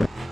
you.